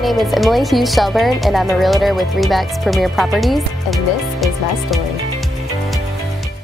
name is Emily Hughes Shelburne, and I'm a realtor with RE/MAX Premier Properties, and this is my story.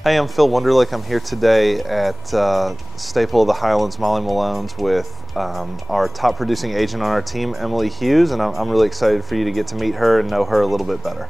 Hey, I'm Phil Wunderlich. I'm here today at uh, Staple of the Highlands, Molly Malone's, with um, our top producing agent on our team, Emily Hughes, and I'm, I'm really excited for you to get to meet her and know her a little bit better.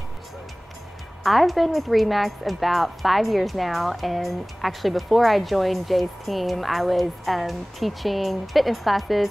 I've been with RE/MAX about five years now, and actually before I joined Jay's team, I was um, teaching fitness classes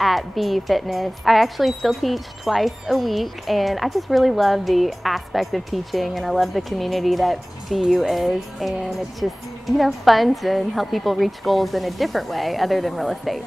at BU Fitness. I actually still teach twice a week and I just really love the aspect of teaching and I love the community that BU is and it's just, you know, fun to help people reach goals in a different way other than real estate.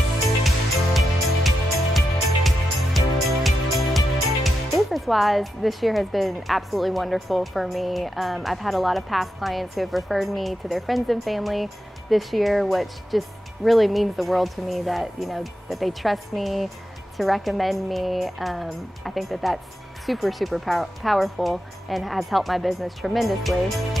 Business-wise, this year has been absolutely wonderful for me. Um, I've had a lot of past clients who have referred me to their friends and family this year, which just really means the world to me that, you know, that they trust me to recommend me. Um, I think that that's super, super pow powerful and has helped my business tremendously.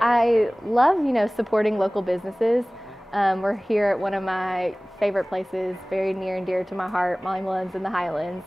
I love, you know, supporting local businesses. Um, we're here at one of my favorite places, very near and dear to my heart, Molly Malone's in the Highlands.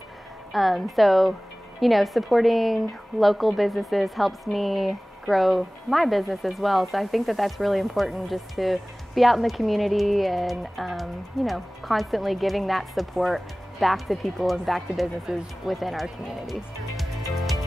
Um, so, you know, supporting local businesses helps me grow my business as well. So I think that that's really important just to be out in the community and, um, you know, constantly giving that support back to people and back to businesses within our communities.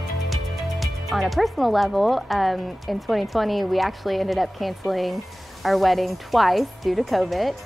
On a personal level, um, in 2020, we actually ended up canceling our wedding twice due to COVID.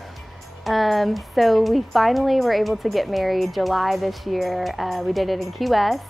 Um, so we finally were able to get married July this year. Uh, we did it in Key West.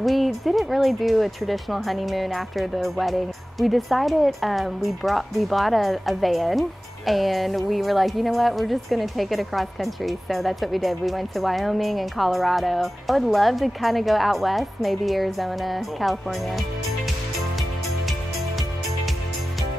We didn't really do a traditional honeymoon after the wedding. We decided um, we brought we bought a, a van and we were like, you know what, we're just gonna take it across country. So that's what we did. We went to Wyoming and Colorado. I would love to kind of go out west, maybe Arizona, cool. California.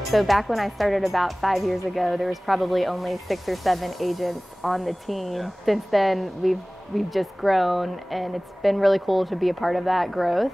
So back when I started about five years ago, there was probably only six or seven agents on the team. Yeah. Since then, we've, we've just grown and it's been really cool to be a part of that growth.